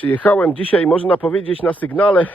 Przyjechałem dzisiaj, można powiedzieć, na sygnale.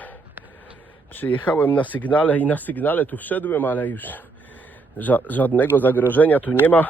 Przyjechałem na sygnale i na sygnale tu wszedłem, ale już ża- żadnego zagrożenia tu nie ma.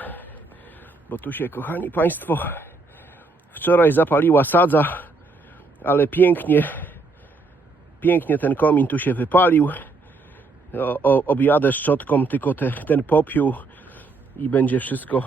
Bo tu się, kochani Państwo, wczoraj zapaliła sadza, ale pięknie, pięknie ten komin tu się wypalił. O, o, objadę szczotką tylko te, ten popiół i będzie wszystko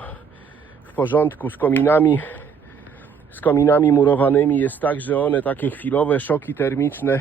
w porządku z kominami. Z kominami murowanymi jest tak, że one takie chwilowe szoki termiczne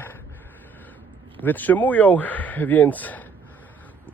wytrzymują, więc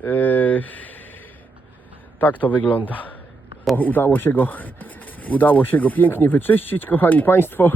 yy, tak to wygląda. O, udało się go udało się go pięknie wyczyścić, kochani Państwo.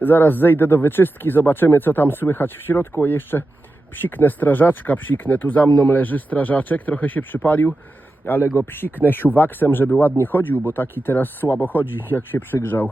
Zaraz zejdę do wyczystki, zobaczymy co tam słychać w środku. Jeszcze psiknę strażaczka, psiknę. Tu za mną leży strażaczek, trochę się przypalił, ale go psiknę siuwaksem, żeby ładnie chodził, bo taki teraz słabo chodzi, jak się przygrzał.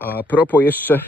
A propos jeszcze,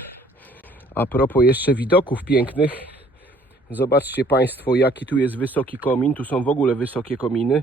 a propos jeszcze widoków pięknych, Zobaczcie Państwo, jaki tu jest wysoki komin. Tu są w ogóle wysokie kominy.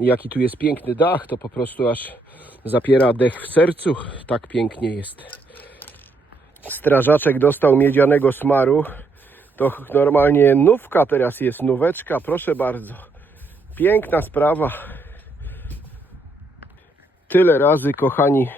Jaki tu jest piękny dach, to po prostu aż zapiera dech w sercu. Tak pięknie jest. Strażaczek dostał miedzianego smaru. To normalnie nówka teraz jest, nóweczka, proszę bardzo. Piękna sprawa. Tyle razy, kochani,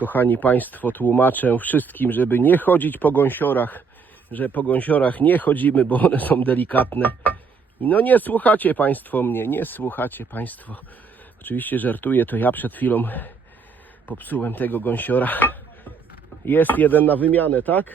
kochani Państwo, tłumaczę wszystkim, żeby nie chodzić po gąsiorach że po gąsiorach nie chodzimy, bo one są delikatne. No nie słuchacie Państwo mnie, nie słuchacie Państwo. Oczywiście żartuję, to ja przed chwilą popsułem tego gąsiora. Jest jeden na wymianę, tak?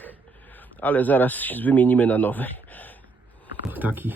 Ale zaraz wymienimy na nowy. Taki,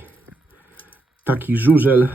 taki żużel,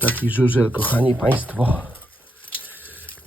taki żużel, kochani Państwo.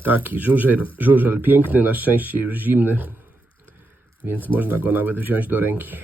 Taki żużel, żużel piękny, na szczęście już zimny więc można go nawet wziąć do ręki.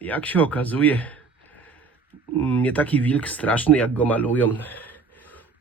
Jak się okazuje, nie taki wilk straszny, jak go malują.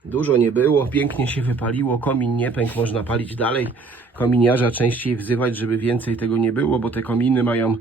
Dużo nie było, pięknie się wypaliło, komin nie pękł, można palić dalej. Kominiarza częściej wzywać, żeby więcej tego nie było, bo te kominy mają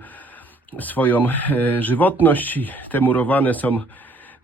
swoją e, żywotność te murowane są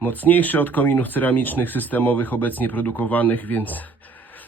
mocniejsze od kominów ceramicznych systemowych obecnie produkowanych, więc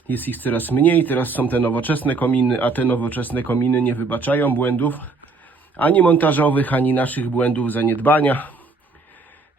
jest ich coraz mniej. Teraz są te nowoczesne kominy, a te nowoczesne kominy nie wybaczają błędów ani montażowych, ani naszych błędów zaniedbania.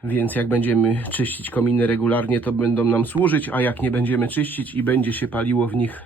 Więc jak będziemy czyścić kominy regularnie, to będą nam służyć, a jak nie będziemy czyścić i będzie się paliło w nich,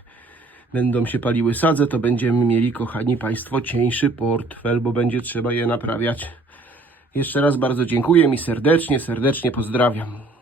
będą się paliły sadze, to będziemy mieli, kochani Państwo, cieńszy portfel, bo będzie trzeba je naprawiać. Jeszcze raz bardzo dziękuję mi serdecznie, serdecznie pozdrawiam.